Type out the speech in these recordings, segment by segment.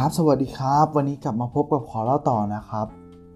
ครับสวัสดีครับ วันนี้กลับมาพบกับขอเล่าต่อนะครับ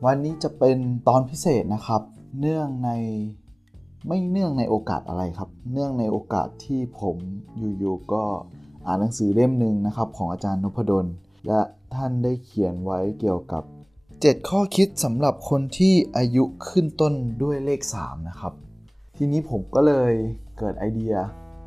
วันนี้จะเป็นตอนพิเศษนะครับ เนื่องในไม่เนื่องในโอกาสอะไรครับ เนื่องในโอกาสที่ผมอยู่ๆก็อ่านหนังสือเล่มหนึ่งนะครับ ของอาจารย์นพดลและท่านได้เขียนไว้เกี่ยวกับ 7 ข้อคิดสำหรับคนที่อายุขึ้นต้นด้วยเลข 3 นะครับ ทีนี้ผมก็เลยเกิดไอเดีย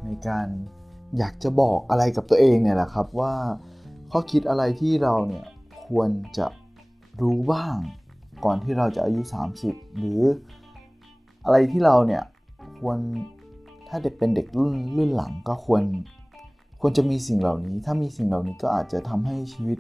ในการอยากจะบอกอะไรกับตัวเองเนี่ยแหละครับว่า ข้อคิดอะไรที่เราเนี่ยควรจะรู้บ้าง ก่อนที่เราจะอายุ 30 หรืออะไรที่เราเนี่ยควรถ้าเด็กเป็นเด็กรุ่นรุ่นหลังก็ควรควรจะมีสิ่งเหล่านี้ ถ้ามีสิ่งเหล่านี้ก็อาจจะทำให้ชีวิต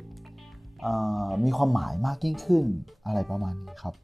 มีความหมายมากยิ่งขึ้นอะไรประมาณนี้ครับ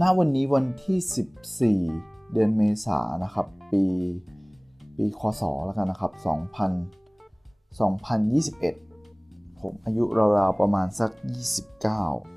ณวันนี้วันที่ 14 เดือนเมษานนะครับ ปีปีคศแล้วกันนะครับ 2000 2021 ผมอายุราวๆประมาณสัก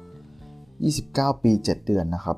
29 29 ปี 7 เดือนนะครับ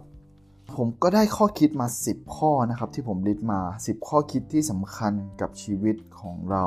ผมก็ได้ข้อคิดมา 10 ข้อนะครับที่ผมลิสต์มา 10 ข้อคิดที่สำคัญกับชีวิตของเรา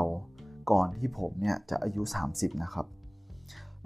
ก่อนที่ผมเนี่ยจะอายุ 30 นะครับ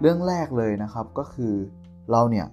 เรื่องแรกเลยนะครับก็คือเราเนี่ย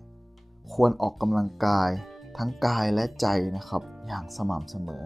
ควรออกกำลังกายทั้งกายและใจนะครับอย่างสม่ำเสมอ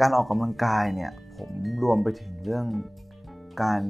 การออกกำลังกายเนี่ยผมรวมไปถึงเรื่อง การ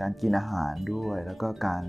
การกินอาหารด้วย แล้วก็การ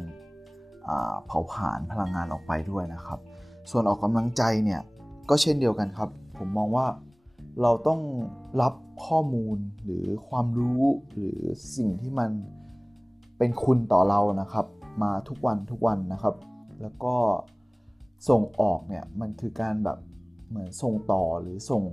เผาผลาญพลังงานออกไปด้วยนะครับ ส่วนออกกำลังใจเนี่ยก็เช่นเดียวกันครับ ผมมองว่าเราต้องรับข้อมูลหรือความรู้หรือสิ่งที่มันเป็นคุณต่อเรานะครับ มาทุกวันทุกวันนะครับ แล้วก็ส่งออกเนี่ยมันคือการแบบเหมือนส่งต่อหรือส่ง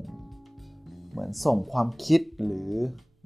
เหมือนส่งความคิดหรือ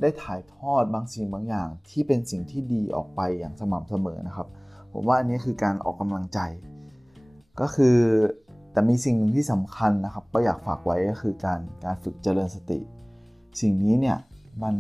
ได้ถ่ายทอดบางสิ่งบางอย่าง ที่เป็นสิ่งที่ดีออกไปอย่างสม่ำเสมอนะครับ ผมว่าอันนี้คือการออกกำลังใจ ก็คือแต่มีสิ่งหนึ่งที่สำคัญนะครับ ก็อยากฝากไว้ก็คือการการฝึกเจริญสติ สิ่งนี้เนี่ยมัน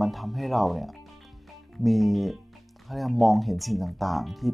มันทำให้เราเนี่ยมีเขาเรียกมองเห็นสิ่งต่างๆ ที่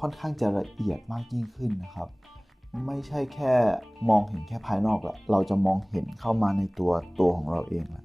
ค่อนข้างจะละเอียดมากยิ่งขึ้นนะครับ ไม่ใช่แค่มองเห็นแค่ภายนอกละเราจะมองเห็นเข้ามาในตัวตัวของเราเองแหละ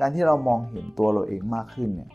การที่เรามองเห็นตัวเราเองมากขึ้นเนี่ย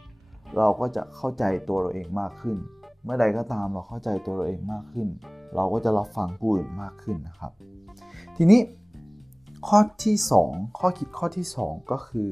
เราก็จะเข้าใจตัวเราเองมากขึ้น เมื่อใดก็ตามเราเข้าใจตัวเราเองมากขึ้น เราก็จะรับฟังผู้อื่นมากขึ้นนะครับ ทีนี้ข้อที่ 2 ข้อคิดข้อที่ 2 ก็คือ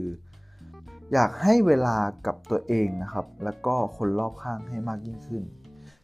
อยากให้เวลากับตัวเองนะครับ แล้วก็คนรอบข้างให้มากยิ่งขึ้น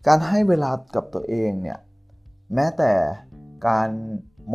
การให้เวลากับตัวเองเนี่ยแม้แต่การ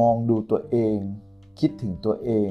มองดูตัวเอง คิดถึงตัวเอง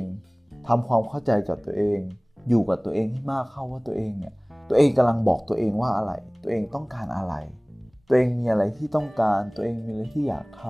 ทำความเข้าใจกับตัวเอง อยู่กับตัวเองให้มากเข้าว่าตัวเองเนี่ยตัวเองกำลังบอกตัวเองว่าอะไร ตัวเองต้องการอะไร ตัวเองมีอะไรที่ต้องการ ตัวเองมีอะไรที่อยากท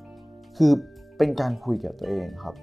ำคือเป็นการคุยกับตัวเองครับ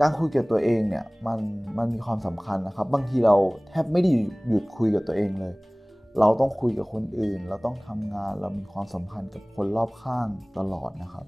การคุยกับตัวเองเนี่ยมันมันมีความสำคัญนะครับ บางทีเราแทบไม่ได้หยุดคุยกับตัวเองเลย เราต้องคุยกับคนอื่น เราต้องทำงาน เรามีความสัมพันธ์กับคนรอบข้างตลอดนะครับ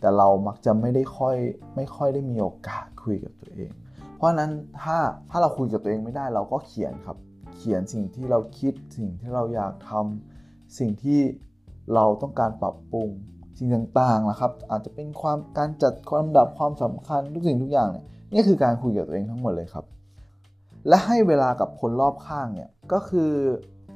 แต่เรามักจะไม่ได้ค่อยไม่ค่อยได้มีโอกาสคุยกับตัวเอง เพราะนั้นถ้าถ้าเราคุยกับตัวเองไม่ได้เราก็เขียนครับ เขียนสิ่งที่เราคิดสิ่งที่เราอยากทำสิ่งที่เราต้องการปรับปรุงสิ่งต่างๆนะครับ อาจจะเป็นความการจัดความลำดับความสำคัญทุกสิ่งทุกอย่างเนี่ยนี่คือการคุยกับตัวเองทั้งหมดเลยครับ และให้เวลากับคนรอบข้างเนี่ยก็คือ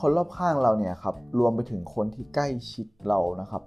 คนรอบข้างเราเนี่ยครับรวมไปถึงคนที่ใกล้ชิดเรานะครับ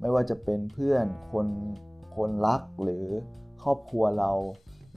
ไม่ว่าจะเป็นเพื่อนคนคนรักหรือครอบครัวเรา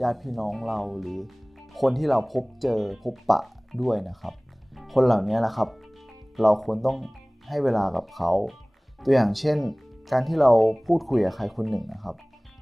ญาติพี่น้องเราหรือคนที่เราพบเจอพบปะด้วยนะครับ คนเหล่านี้นะครับ เราควรต้องให้เวลากับเขา ตัวอย่างเช่น การที่เราพูดคุยกับใครคนหนึ่งนะครับ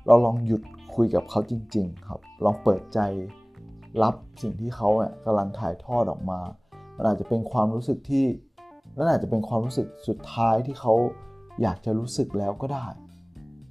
เราลองหยุดคุยกับเขาจริง ๆ ครับ ลองเปิดใจรับสิ่งที่เขาเนี่ยกำลังถ่ายทอดออกมามันอาจจะเป็นความรู้สึกที่นั่นอาจจะเป็นความรู้สึกสุดท้ายที่เขาอยากจะรู้สึกแล้วก็ได้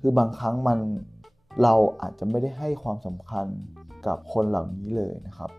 คือบางครั้งมัน เราอาจจะไม่ได้ให้ความสำคัญกับคนเหล่านี้เลยนะครับ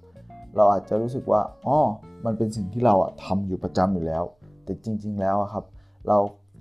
เราอาจจะรู้สึกว่าอ๋อมันเป็นสิ่งที่เราอะทำอยู่ประจำอยู่แล้ว แต่จริง ๆ แล้วครับ เรา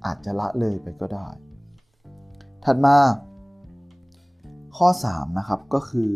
อาจจะละเลยไปก็ได้ ถัดมา ข้อ3นะครับก็คือ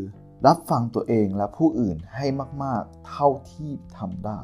รับฟังตัวเองและผู้อื่นให้มาก ๆ เท่าที่ทำได้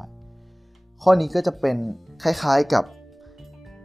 ข้อนี้ก็จะเป็นคล้ายๆกับ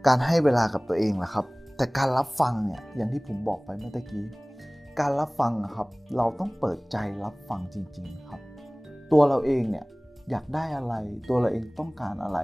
การให้เวลากับตัวเองแหละครับ แต่การรับฟังเนี่ยอย่างที่ผมบอกไปเมื่อกี้ การรับฟังครับ เราต้องเปิดใจรับฟังจริง ๆครับ ตัวเราเองเนี่ยอยากได้อะไร ตัวเราเองต้องการอะไร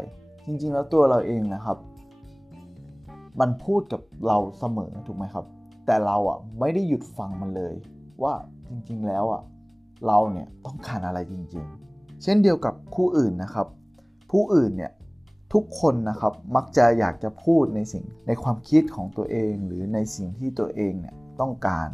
จริง ๆ แล้วตัวเราเองนะครับ มันพูดกับเราเสมอถูกไหมครับ แต่เราอะไม่ได้หยุดฟังมันเลย ว่าจริงๆแล้วอะเราเนี่ยต้องการอะไรจริง ๆ เช่นเดียวกับคู่อื่นนะครับ ผู้อื่นเนี่ยทุกคนนะครับมักจะอยากจะพูดในสิ่งในความคิดของตัวเอง หรือในสิ่งที่ตัวเองเนี่ยต้องการ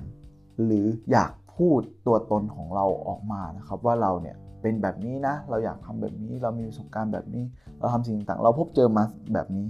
หรืออยากพูดตัวตนของเราออกมานะครับ ว่าเราเนี่ยเป็นแบบนี้นะ เราอยากทำแบบนี้เรามีประสบการณ์แบบนี้ เราทำสิ่งต่างเราพบเจอมาแบบนี้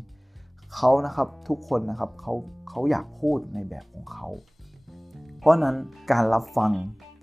เขานะครับทุกคนนะครับเขาเขาอยากพูดในแบบของเขา เพราะนั้นการรับฟัง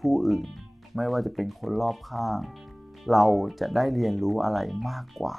ผู้อื่น ไม่ว่าจะเป็นคนรอบข้าง เราจะได้เรียนรู้อะไรมากกว่า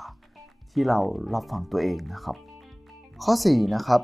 ที่เรารับฟังตัวเองนะครับ ข้อ 4 นะครับ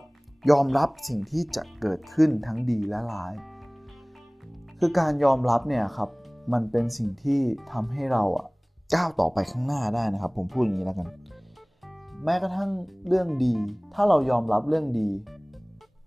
ยอมรับสิ่งที่จะเกิดขึ้นทั้งดีและร้าย คือการยอมรับเนี่ยครับมันเป็นสิ่งที่ทำให้เราอะก้าวต่อไปข้างหน้าได้นะครับ ผมพูดอย่างนี้แล้วกัน แม้กระทั่งเรื่องดี ถ้าเรายอมรับเรื่องดี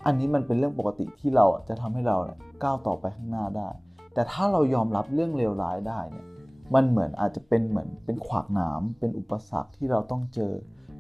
อันนี้มันเป็นเรื่องปกติที่เราจะทำให้เราเนี่ยก้าวต่อไปข้างหน้าได้ แต่ถ้าเรายอมรับเรื่องเลวร้ายได้เนี่ยมันเหมือนอาจจะเป็นเหมือนเป็นขวากหนามเป็นอุปสรรคที่เราต้องเจอ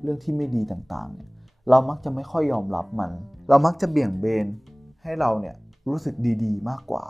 เรื่องที่ไม่ดีต่างๆเนี่ยเรามักจะไม่ค่อยยอมรับมัน เรามักจะเบี่ยงเบนให้เราเนี่ยรู้สึกดีๆ มากกว่า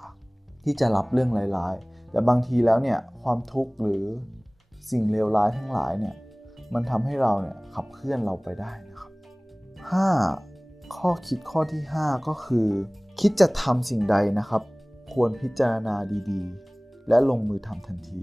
ที่จะรับเรื่องร้ายๆ แต่บางทีแล้วเนี่ยความทุกข์หรือสิ่งเลวร้ายทั้งหลายเนี่ยมันทำให้เราเนี่ยขับเคลื่อนเราไปได้นะครับ 5. ข้อคิดข้อที่ 5 ก็คือ คิดจะทำสิ่งใดนะครับ ควรพิจารณาดีๆ และลงมือทำทันที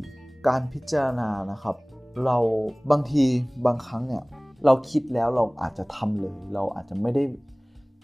การพิจารณานะครับ เราบางทีบางครั้งเนี่ยเราคิดแล้วเราอาจจะทำเลย เราอาจจะไม่ได้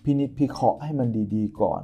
พินิจพิเคราะห์ให้มันดีๆ ก่อน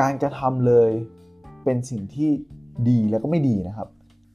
การกระทำเลยเป็นสิ่งที่ดีแล้วก็ไม่ดีนะครับ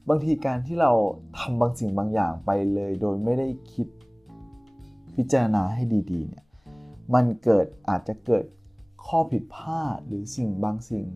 บางทีการที่เราทำบางสิ่งบางอย่างไปเลย โดยไม่ได้คิดพิจารณาให้ดีๆเนี่ยมันเกิดอาจจะเกิดข้อผิดพลาดหรือสิ่งบางสิ่ง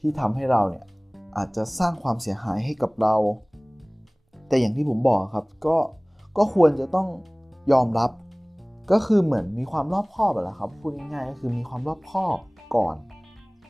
ที่ทำให้เราเนี่ยอาจจะสร้างความเสียหายให้กับเรา แต่อย่างที่ผมบอกครับก็ก็ควรจะต้องยอมรับ ก็คือเหมือนมีความรอบคอบแหละครับพูดง่ายๆก็คือมีความรอบคอบก่อน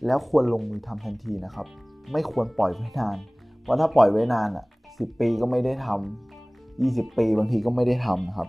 แล้วควรลงมือทำทันทีนะครับ ไม่ควรปล่อยไว้นาน เพราะถ้าปล่อยไว้นานอะสิปีก็ไม่ได้ทำ20 ปีบางทีก็ไม่ได้ทำนะครับ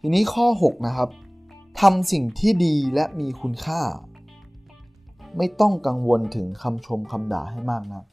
ทีนี้ข้อ 6 นะครับทำสิ่งที่ดีและมีคุณค่า ไม่ต้องกังวลถึงคำชมคำด่าให้มากนะ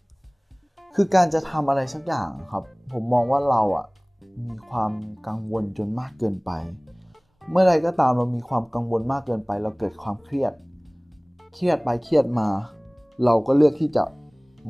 คือการจะทำอะไรสักอย่างครับ ผมมองว่าเราอะมีความกังวลจนมากเกินไป เมื่อไรก็ตามเรามีความกังวลมากเกินไป เราเกิดความเครียด เครียดไปเครียดมา เราก็เลือกที่จะ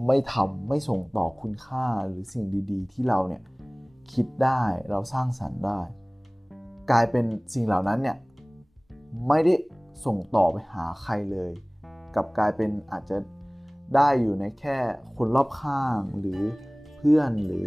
ไม่ทำไม่ส่งต่อคุณค่าหรือสิ่งดี ๆ ที่เราเนี่ยคิดได้เราสร้างสรรค์ได้ กลายเป็นสิ่งเหล่านั้นเนี่ยไม่ได้ส่งต่อไปหาใครเลย กับกลายเป็นอาจจะได้อยู่ในแค่คนรอบข้างหรือเพื่อนหรือ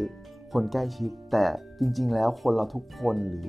คนใกล้ชิด แต่จริง ๆ แล้วคนเราทุกคนหรือ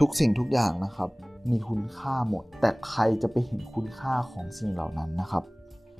ทุกสิ่งทุกอย่างนะครับ มีคุณค่าหมด แต่ใครจะไปเห็นคุณค่าของสิ่งเหล่านั้นนะครับ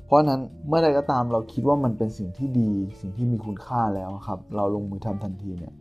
เพราะนั้นเมื่อใดก็ตามเราคิดว่ามันเป็นสิ่งที่ดี สิ่งที่มีคุณค่าแล้วครับ เราลงมือทำทันทีเนี่ย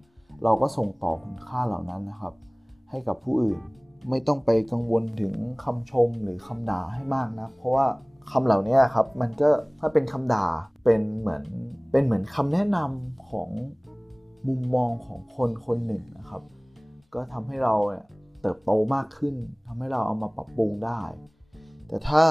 เราก็ส่งต่อคุณค่าเหล่านั้นนะครับ ให้กับผู้อื่นไม่ต้องไปกังวลถึงคำชมหรือคำด่าให้มากนะเพราะว่าคำเหล่านี้ครับมันก็ถ้าเป็นคำด่าเป็นเหมือนเป็นเหมือนคำแนะนำของมุมมองของคนคนหนึ่งนะครับ ก็ทำให้เราเนี่ย เติบโตมากขึ้นทำให้เราเอามาปรับปรุงได้ แต่ถ้า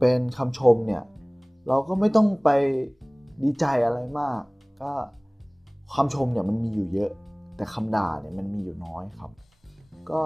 เป็นคำชมเนี่ยเราก็ไม่ต้องไปดีใจอะไรมาก ก็คำชมเนี่ยมันมีอยู่เยอะ แต่คำด่าเนี่ยมันมีอยู่น้อยครับ ก็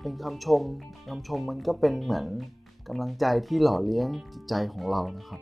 เป็นคำชมคำชมมันก็เป็นเหมือนกำลังใจที่หล่อเลี้ยงจิตใจของเรานะครับ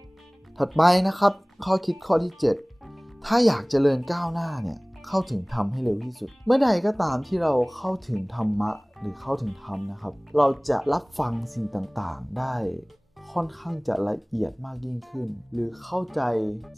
ถัดไปนะครับ ข้อคิดข้อที่ 7 ถ้าอยากเจริญก้าวหน้าเนี่ยเข้าถึงธรรมให้เร็วที่สุด เมื่อใดก็ตามที่เราเข้าถึงธรรมะ หรือเข้าถึงธรรมนะครับ เราจะรับฟังสิ่งต่างๆ ได้ค่อนข้างจะละเอียดมากยิ่งขึ้น หรือเข้าใจ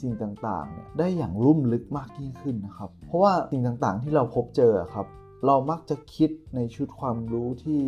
สิ่งต่างๆเนี่ยได้อย่างลุ่มลึกมากยิ่งขึ้นนะครับ เพราะว่าสิ่งต่างๆ ที่เราพบเจอครับ เรามักจะคิดในชุดความรู้ที่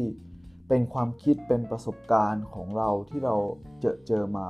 เป็นความคิดเป็นประสบการณ์ของเราที่เราเจอเจอมา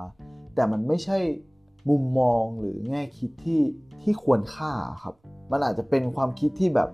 แต่มันไม่ใช่มุมมองหรือแง่คิดที่ที่ควรค่าครับ มันอาจจะเป็นความคิดที่แบบ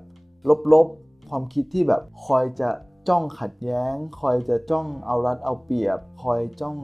ลบๆ ความคิดที่แบบคอยจะจ้องขัดแย้ง คอยจะจ้องเอารัดเอาเปรียบ คอยจ้อง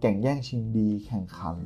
แข่งแย่งชิงดี แข่งขัน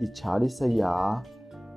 อิจฉาริษยา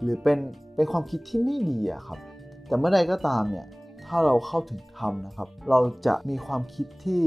หรือเป็นเป็นความคิดที่ไม่ดีอะครับ แต่เมื่อใดก็ตามเนี่ยถ้าเราเข้าถึงธรรมนะครับ เราจะมีความคิดที่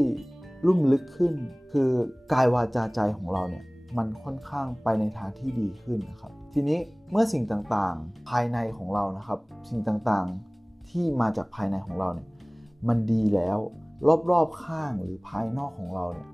ลุ่มลึกขึ้น คือกายวาจาใจของเราเนี่ยมันค่อนข้างไปในทางที่ดีขึ้นนะครับ ทีนี้เมื่อสิ่งต่างๆภายในของเรานะครับ สิ่งต่างๆที่มาจากภายในของเราเนี่ย มันดีแล้ว รอบๆข้างหรือภายนอกของเราเนี่ย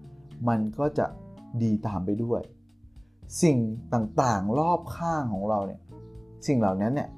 มันก็จะดีตามไปด้วย สิ่งต่างๆรอบข้างของเราเนี่ยสิ่งเหล่านั้นเนี่ย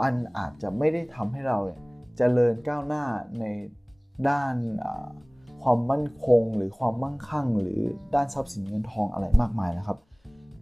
มันอาจจะไม่ได้ทำให้เราเนี่ยจเจริญก้าวหน้าในด้านความมั่นคงหรือความมั่งคั่ง หรือด้านทรัพย์สินเงินทองอะไรมากมายนะครับ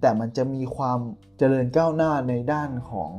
แต่มันจะมีความเจริญก้าวหน้าในด้านของ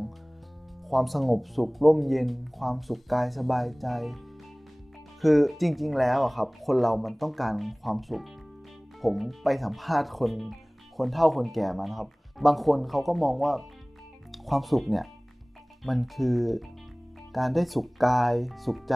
ความสงบสุขร่มเย็น ความสุขกายสบายใจ คือจริง ๆ แล้วอะครับ คนเรามันต้องการความสุข ผมไปสัมภาษณ์คนคนเฒ่าคนแก่มานะครับ บางคนเขาก็มองว่าความสุขเนี่ยมันคือการได้สุขกาย สุขใจ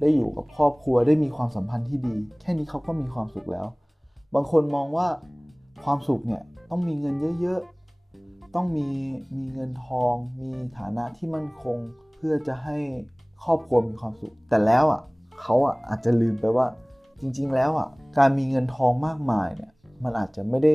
ได้อยู่กับครอบครัวได้มีความสัมพันธ์ที่ดี แค่นี้เขาก็มีความสุขแล้ว บางคนมองว่าความสุขเนี่ยต้องมีเงินเยอะๆ ต้องมีมีเงินทอง มีฐานะที่มั่นคง เพื่อจะให้ครอบครัวมีความสุข แต่แล้วอะ เขาอะอาจจะลืมไปว่าจริงๆ แล้วอะการมีเงินทองมากมายเนี่ยมันอาจจะไม่ได้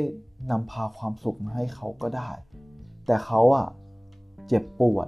นำพาความสุขมาให้เขาก็ได้ แต่เขาอะเจ็บปวด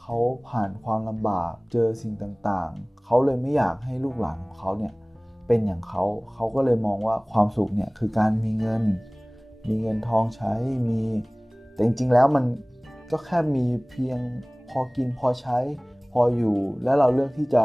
เขาผ่านความลำบากเจอสิ่งต่างๆ เขาเลยไม่อยากให้ลูกหลานของเขาเนี่ยเป็นอย่างเขาเขาก็เลยมองว่าความสุขเนี่ยคือการมีเงิน มีเงินทองใช้มีแต่จริงๆแล้วมันก็แค่มีเพียงพอกินพอใช้พออยู่ แล้วเราเลือกที่จะ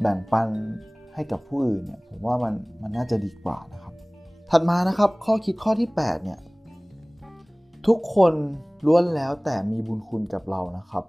แบ่งปันให้กับผู้อื่นเนี่ยผมว่ามันมันน่าจะดีกว่านะครับ ถัดมานะครับข้อคิดข้อที่8เนี่ยทุกคนล้วนแล้วแต่มีบุญคุณกับเรานะครับ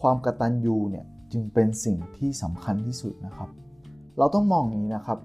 ความกตัญญูเนี่ยจึงเป็นสิ่งที่สำคัญที่สุดนะครับ เราต้องมองอย่างนี้นะครับ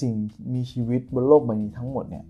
สิ่งมีชีวิตบนโลกใบนี้ทั้งหมดเนี่ย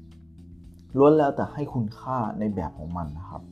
ล้วนแล้วแต่ให้คุณค่าในแบบของมันนะครับ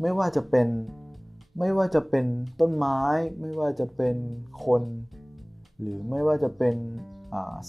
ไม่ว่าจะเป็นไม่ว่าจะเป็นต้นไม้ ไม่ว่าจะเป็นคน หรือไม่ว่าจะเป็น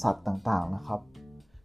สัตว์ต่างๆนะครับ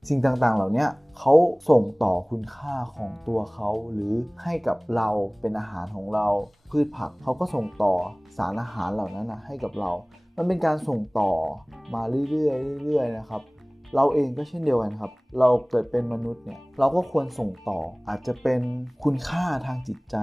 สิ่งต่างๆเหล่านี้เขาส่งต่อคุณค่าของตัวเขาหรือให้กับเราเป็นอาหารของเรา พืชผักเขาก็ส่งต่อสารอาหารเหล่านั้นนะให้กับเรา มันเป็นการส่งต่อมาเรื่อยๆเรื่อยๆนะครับเราเองก็เช่นเดียวกันครับ เราเกิดเป็นมนุษย์เนี่ย เราก็ควรส่งต่อ อาจจะเป็นคุณค่าทางจิตใจ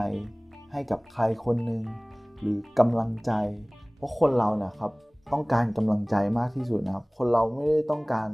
ให้กับใครคนหนึ่งหรือกำลังใจ เพราะคนเรานะครับ ต้องการกำลังใจมากที่สุดนะครับ คนเราไม่ได้ต้องการ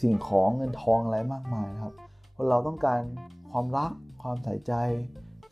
สิ่งของเงินทองอะไรมากมายนะครับ คนเราต้องการความรัก ความใส่ใจ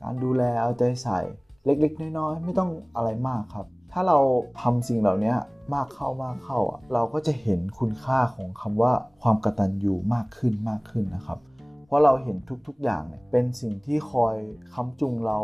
การดูแลเอาใจใส่ เล็กๆน้อยๆไม่ต้องอะไรมากครับ ถ้าเราทำสิ่งเหล่านี้มากเข้ามากเข้า เราก็จะเห็นคุณค่าของคำว่าความกตัญญูมากขึ้นมากขึ้นนะครับ เพราะเราเห็นทุกๆอย่างเนี่ยเป็นสิ่งที่คอยค้ำจุงเรา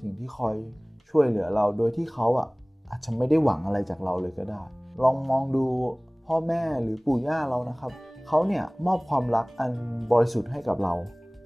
สิ่งที่คอยช่วยเหลือเราโดยที่เขาอะอาจจะไม่ได้หวังอะไรจากเราเลยก็ได้ ลองมองดูพ่อแม่หรือปู่ย่าเรานะครับเขาเนี่ยมอบความรักอันบริสุทธิ์ให้กับเรา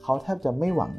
เขาแทบจะไม่หวัง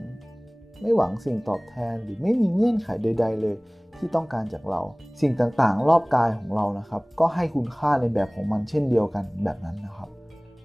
ไม่หวังสิ่งตอบแทนหรือไม่มีเงื่อนไขใด ๆ เลยที่ต้องการจากเรา สิ่งต่างๆ รอบกายของเรานะครับ ก็ให้คุณค่าในแบบของมันเช่นเดียวกันแบบนั้นนะครับ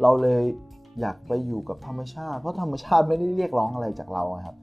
เราเลยอยากไปอยู่กับธรรมชาติ เพราะธรรมชาติไม่ได้เรียกร้องอะไรจากเราครับ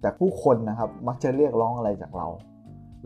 แต่ผู้คนนะครับมักจะเรียกร้องอะไรจากเรา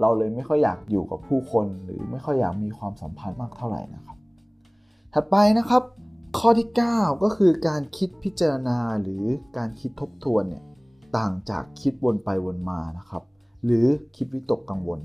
เราเลยไม่ค่อยอยากอยู่กับผู้คน หรือไม่ค่อยอยากมีความสัมพันธ์มากเท่าไหร่นะครับ ถัดไปนะครับข้อที่ 9 ก็คือการคิดพิจารณาหรือการคิดทบทวนเนี่ยต่างจากคิดวนไปวนมานะครับ หรือคิดวิตกกังวล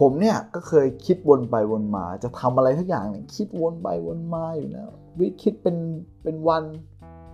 ผมเนี่ยก็เคยคิดวนไปวนมา จะทำอะไรทุกอย่างเนี่ยคิดวนไปวนมาอยู่แล้ววิคิดเป็นเป็นวัน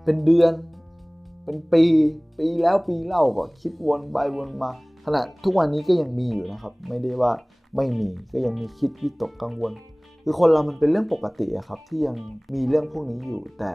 เป็นเดือน เป็นปี ปีแล้วปีเล่าก็คิดวนไปวนมา ขณะทุกวันนี้ก็ยังมีอยู่นะครับ ไม่ได้ว่าไม่มีก็ยังมีคิดวิตกกังวล คือคนเรามันเป็นเรื่องปกติครับ ที่ยังมีเรื่องพวกนี้อยู่ แต่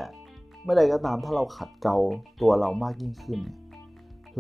เมื่อใดก็ตามถ้าเราขัดเกลาตัวเรามากยิ่งขึ้น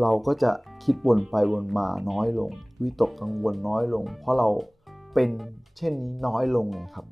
เราก็จะคิดวนไปวนมาน้อยลง วิตกกังวลน้อยลง เพราะเราเป็นเช่นนี้น้อยลงไงครับ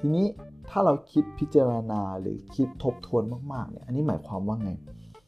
ทีนี้ถ้าเราคิดพิจารณาหรือคิดทบทวนมากๆเนี่ยอันนี้หมายความว่าไง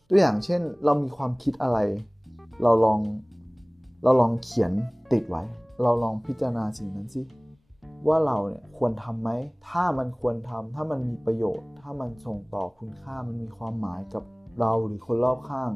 ตัวอย่างเช่น เรามีความคิดอะไร เราลอง เราลองเขียนติดไว้ เราลองพิจารณาสิ่งนั้นสิว่าเราเนี่ยควรทำไหม ถ้ามันควรทำ ถ้ามันมีประโยชน์ ถ้ามันส่งต่อคุณค่า มันมีความหมายกับเราหรือคนรอบข้าง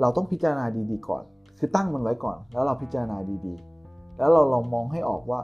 เราต้องพิจารณาดีๆก่อน คือตั้งมันไว้ก่อน แล้วเราพิจารณาดีๆ แล้วเราลองมองให้ออกว่า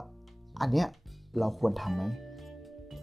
อันเนี้ยเราควรทำไหม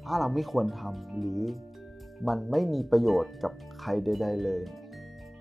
ถ้าเราไม่ควรทำหรือมันไม่มีประโยชน์กับใครใด ๆ เลย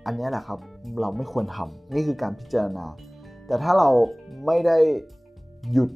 อันนี้แหละครับ เราไม่ควรทำ นี่คือการพิจารณา แต่ถ้าเราไม่ได้หยุด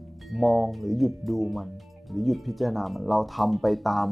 มองหรือหยุดดูมัน หรือหยุดพิจารณามันเราทำไปตาม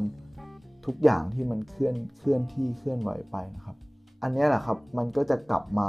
ทุกอย่างที่มันเคลื่อนเคลื่อนที่เคลื่อนไหวไปนะครับ อันนี้แหละครับมันก็จะกลับมา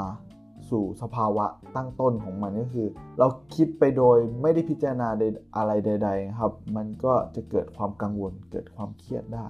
สู่สภาวะตั้งต้นของมันก็คือ เราคิดไปโดยไม่ได้พิจารณาใดอะไรใดๆนะครับ มันก็จะเกิดความกังวลเกิดความเครียดได้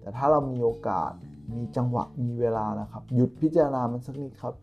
แต่ถ้าเรามีโอกาสมีจังหวะมีเวลานะครับ หยุดพิจารณามันสักนิดครับ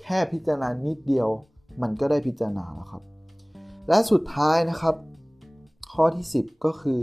แค่พิจารณานิดเดียว มันก็ได้พิจารณาแล้วครับ และสุดท้ายนะครับ ข้อที่ 10 ก็คือ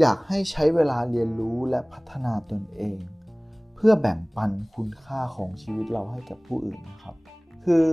อยากให้ใช้เวลาเรียนรู้และพัฒนาตนเอง เพื่อแบ่งปันคุณค่าของชีวิตเราให้กับผู้อื่นนะครับ คือ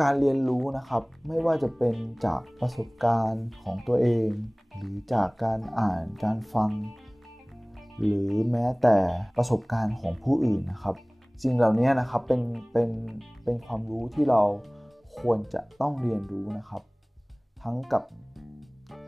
การเรียนรู้นะครับไม่ว่าจะเป็นจากประสบการณ์ของตัวเอง หรือจากการอ่านการฟัง หรือแม้แต่ประสบการณ์ของผู้อื่นนะครับสิ่งเหล่านี้นะครับเป็นเป็นเป็นความรู้ที่เรา ควรจะต้องเรียนรู้นะครับ ทั้งกับ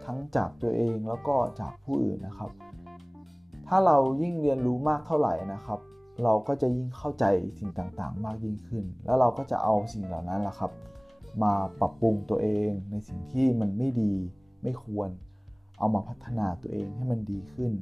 ทั้งจากตัวเองแล้วก็จากผู้อื่นนะครับ ถ้าเรายิ่งเรียนรู้มากเท่าไหร่นะครับ เราก็จะยิ่งเข้าใจสิ่งต่างๆ มากยิ่งขึ้น แล้วเราก็จะเอาสิ่งเหล่านั้นละครับ มาปรับปรุงตัวเองในสิ่งที่มันไม่ดีไม่ควร เอามาพัฒนาตัวเองให้มันดีขึ้น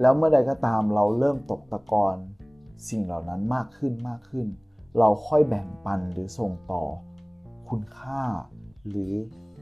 แล้วเมื่อใดก็ตามเราเริ่มตกตะกอนสิ่งเหล่านั้นมากขึ้นมากขึ้น เราค่อยแบ่งปันหรือส่งต่อ คุณค่า หรือ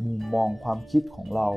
มุมมองความคิดของเรา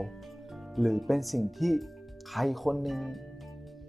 หรือเป็นสิ่งที่ใครคนหนึ่ง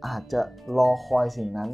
อาจจะรอคอยสิ่งนั้น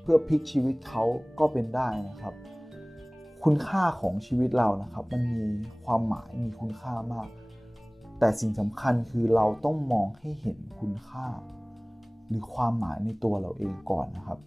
เพื่อพลิกชีวิตเขาก็เป็นได้นะครับ คุณค่าของชีวิตเรานะครับ มันมีความหมายมีคุณค่ามาก แต่สิ่งสำคัญคือเราต้องมองให้เห็นคุณค่า หรือความหมายในตัวเราเองก่อนนะครับ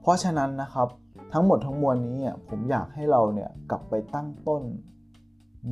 เพราะฉะนั้นนะครับ ทั้งหมดทั้งมวลนี้ผมอยากให้เราเนี่ยกลับไปตั้งต้น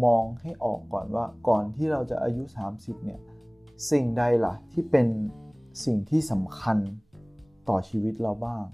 มองให้ออกก่อนว่าก่อนที่เราจะอายุ 30เนี่ยสิ่งใดล่ะที่เป็นสิ่งที่สำคัญต่อชีวิตเราบ้าง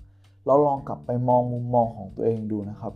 เราลองกลับไปมองมุมมองของตัวเองดูนะครับ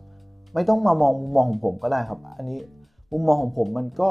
ไม่ต้องมามองมุมมองของผมก็ได้ครับ อันนี้มุมมองของผมมันก็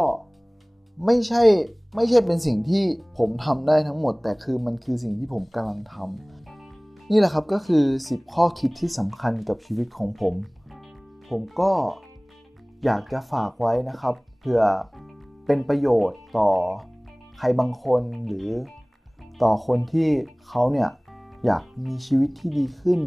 ไม่ใช่ไม่ใช่เป็นสิ่งที่ผมทำได้ทั้งหมด แต่คือมันคือสิ่งที่ผมกำลังทำ นี่แหละครับก็คือ 10 ข้อคิดที่สำคัญกับชีวิตของผม ผมก็อยากจะฝากไว้นะครับเพื่อเป็นประโยชน์ต่อใครบางคนหรือต่อคนที่เขาเนี่ยอยากมีชีวิตที่ดีขึ้น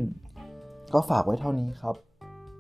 ก็ฝากไว้เท่านี้ครับ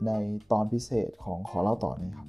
ในตอนพิเศษของขอเล่าต่อนี้ครับ